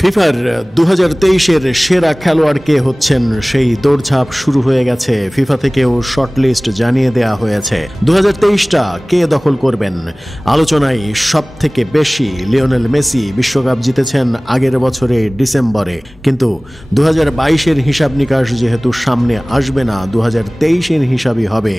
ফিফার দু হাজার তেইশের সেরা খেলোয়াড় কে হচ্ছেন সেই দৌড়ঝাঁপ শুরু হয়ে গেছে। ফিফা থেকেও শর্টলিস্ট জানিয়ে দেয়া হয়েছে। দু হাজার তেইশটা কে দখল করবেন? আলোচনায় সব থেকে বেশি লিওনেল মেসি বিশ্বকাপ জিতেছেন আগের বছরে ডিসেম্বরে। কিন্তু দু হাজার বাইশের হিসাব নিকাশ যেহেতু সামনে আসবে না দু হাজার তেইশের হিসাবই হবে।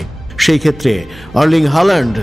সেই ক্ষেত্রে অর্লিং হাল্যান্ড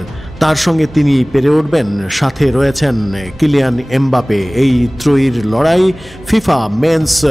তার সঙ্গে তিনি পেরে উঠবেন। সাথে রয়েছেন কিলিয়ান এমবাপে। এই ত্রয়ীর লড়াই ফিফা মেন্স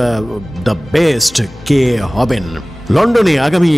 দ্য বেস্ট কে হবেন? লন্ডনে আগামী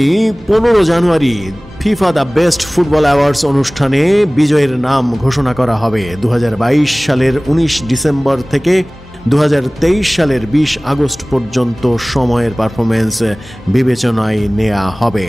পনেরো জানুয়ারি FIFA the best football awards অনুষ্ঠানে বিজয়ের নাম ঘোষণা করা হবে। দু হাজার বাইশ সালের ১৯ ডিসেম্বর থেকে দু হাজার তেইশ সালের ২০ আগস্ট পর্যন্ত সময়ের পারফরমেন্স বিবেচনায় নেওয়া হবে।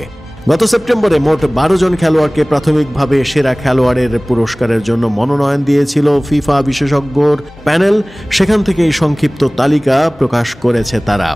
গত সেপ্টেম্বরে মোট বারো জন খেলোয়াড়কে প্রাথমিকভাবে সেরা খেলোয়াড়ের পুরস্কারের জন্য মনোনয়ন দিয়েছিল ফিফা বিশেষজ্ঞর প্যানেল। সেখান থেকে এই সংক্ষিপ্ত তালিকা প্রকাশ করেছে তারা।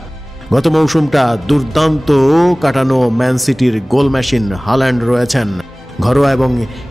গত মৌসুমটা দুর্দান্ত কাটানো ম্যান সিটির গোল মেশিন হাল্যান্ড রয়েছেন। ঘরোয়া এবং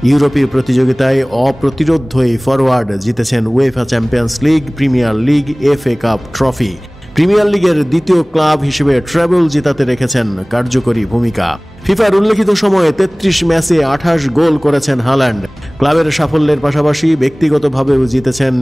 ইউরোপীয় প্রতিযোগিতায় অপ্রতিরোধ ফরওয়ার্ড জিতেছেন UEFA champions league, premier league, FA cup trophy. Premier লিগের দ্বিতীয় ক্লাব হিসেবে ট্রাভেল জিতাতে রেখেছেন কার্যকরী ভূমিকা। ফিফার উল্লেখিত সময়ে তেত্রিশ ম্যাচে আঠাশ গোল করেছেন হাল্যান্ড ক্লাবের সাফল্যের পাশাপাশি ব্যক্তিগতভাবেও জিতেছেন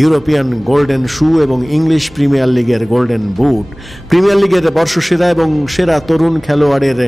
ইউরোপিয়ান গোল্ডেন শু এবং ইংলিশ প্রিমিয়ার লিগের গোল্ডেন বুট। প্রিমিয়ার লিগের বর্ষসেরা এবং সেরা তরুণ খেলোয়াড়ের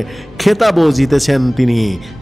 খেতাবও জিতেছেন তিনি।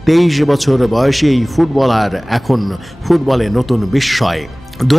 তেইশ বছর বয়সী এই ফুটবলার এখন ফুটবলে নতুন বিস্ময়। দু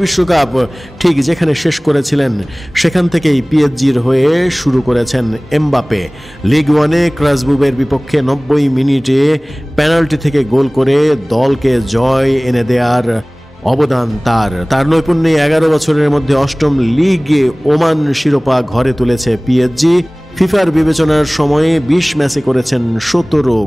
বিশ্বকাপ, ঠিক যেখানে শেষ করেছিলেন, সেখান থেকেই পিএইচজির হয়ে শুরু করেছেন এমবাপে লিগ ওয়ানে ক্রাসবুবের বিপক্ষে নব্বই মিনিটে পেনাল্টি থেকে গোল করে দলকে জয় এনে দেওয়ার অবদান তার। তার নৈপুণ্যে এগারো বছরের মধ্যে অষ্টম লিগে ওমান শিরোপা ঘরে তুলেছে পিএইচজি ফিফার বিবেচনার সময়ে বিশ ম্যাচে করেছেন সতেরো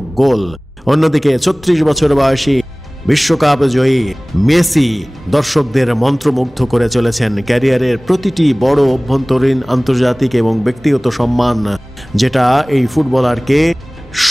গোল। অন্যদিকে ছত্রিশ বছর বয়সী বিশ্বকাপ জয়ী মেসি দর্শকদের মন্ত্রমুগ্ধ করে চলেছেন। ক্যারিয়ারের প্রতিটি বড় অভ্যন্তরীণ আন্তর্জাতিক এবং ব্যক্তিগত সম্মান, যেটা এই ফুটবলারকে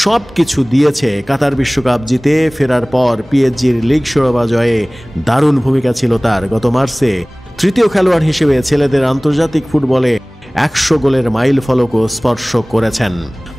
সব কিছু দিয়েছে। কাতার বিশ্বকাপ জিতে ফেরার পর পিএইচজির লিগ শিরোপা জয়ে দারুণ ভূমিকা ছিল তার। গত মার্চে তৃতীয় খেলোয়াড় হিসেবে ছেলেদের আন্তর্জাতিক ফুটবলে একশো গোলের মাইল ফলকও স্পর্শ করেছেন।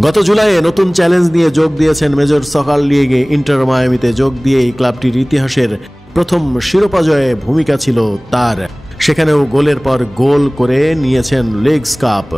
গত জুলাইয়ে নতুন চ্যালেঞ্জ নিয়ে যোগ দিয়েছেন মেজর সকাল লিগে ইন্টার মায়ামিতে যোগ দিয়ে এই ক্লাবটির ইতিহাসের প্রথম শিরোপা জয়ে ভূমিকা ছিল তার। সেখানেও গোলের পর গোল করে নিয়েছেন লেগস কাপ।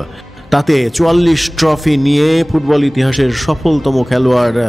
তাতে চুয়াল্লিশ ট্রফি নিয়ে ফুটবল ইতিহাসের সফলতম খেলোয়াড়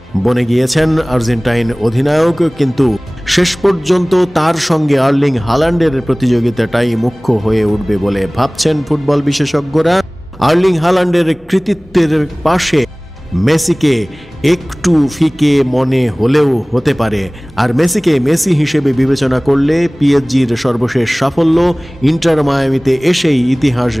বনে গিয়েছেন আর্জেন্টাইন অধিনায়ক, কিন্তু শেষ পর্যন্ত তার সঙ্গে আর্লিং হালান্ডের প্রতিযোগিতাটাই মুখ্য হয়ে উঠবে বলে ভাবছেন ফুটবল বিশেষজ্ঞরা। আর্লিং হালান্ডের কৃতিত্বের পাশে মেসিকে একটু ফিকে মনে হলেও হতে পারে। আর মেসিকে মেসি হিসেবে বিবেচনা করলে পিএসজির সর্বশেষ সাফল্য, ইন্টার মায়ামিতে এসেই ইতিহাস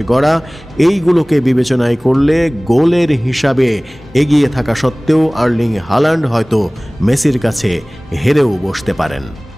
গড়া, এইগুলোকে বিবেচনায় করলে গোলের হিসাবে এগিয়ে থাকা সত্ত্বেও আর্লিং হালান্ড হয়তো মেসির কাছে হেরেও বসতে পারেন।